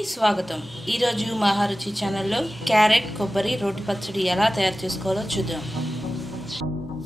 స్వాగతం. ఈరోజు మహారుచి ఛానల్లో క్యారెట్ కొబ్బరి రోటి పచ్చడి ఎలా తయారు చేసుకోవాలో చూద్దాం.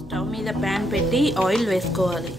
స్టవ్ మీద ప్యాన్ పెట్టి ఆయిల్ వేసుకోవాలి.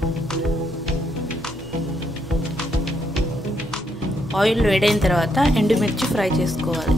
ఆయిల్ వేడైన తర్వాత ఎండుమిర్చి ఫ్రై చేసుకోవాలి.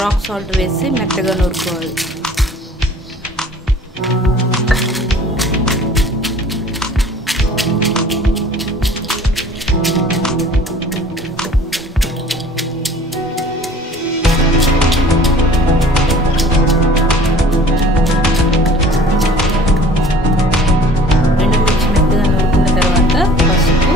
రాక్ సాల్ట్ వేసి మెత్తగా నూరుకోవాలి.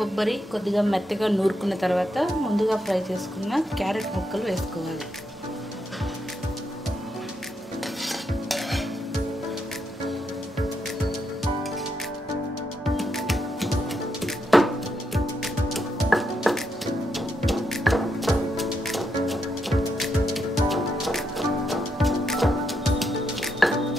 కొబ్బరి కొద్దిగా మెత్తగా నూరుకున్న తర్వాత ముందుగా ఫ్రై చేసుకున్న క్యారెట్ ముక్కలు వేసుకోవాలి.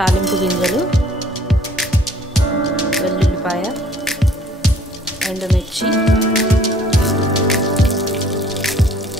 తాలింపు గింజలు వెల్లుల్లిపాయ ఎండుమిర్చి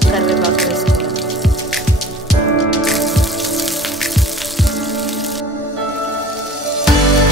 కరివేపాకు వేసుకోవాలి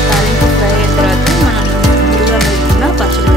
తాలింపు ఫ్రై అయిన తర్వాత మనం ముందుగా పచ్చడి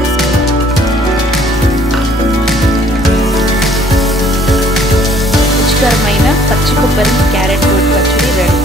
రుచికరమైన పచ్చి కొబ్బరి క్యారెట్ రోటి పచ్చడి రెడీ.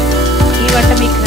ఈ వంట మీకు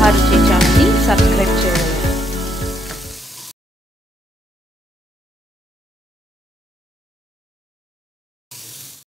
మహారుచి ఛానల్ని సబ్స్క్రైబ్ చేయండి